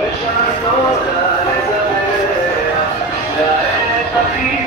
ושנסות לה לזמח, לעת הכי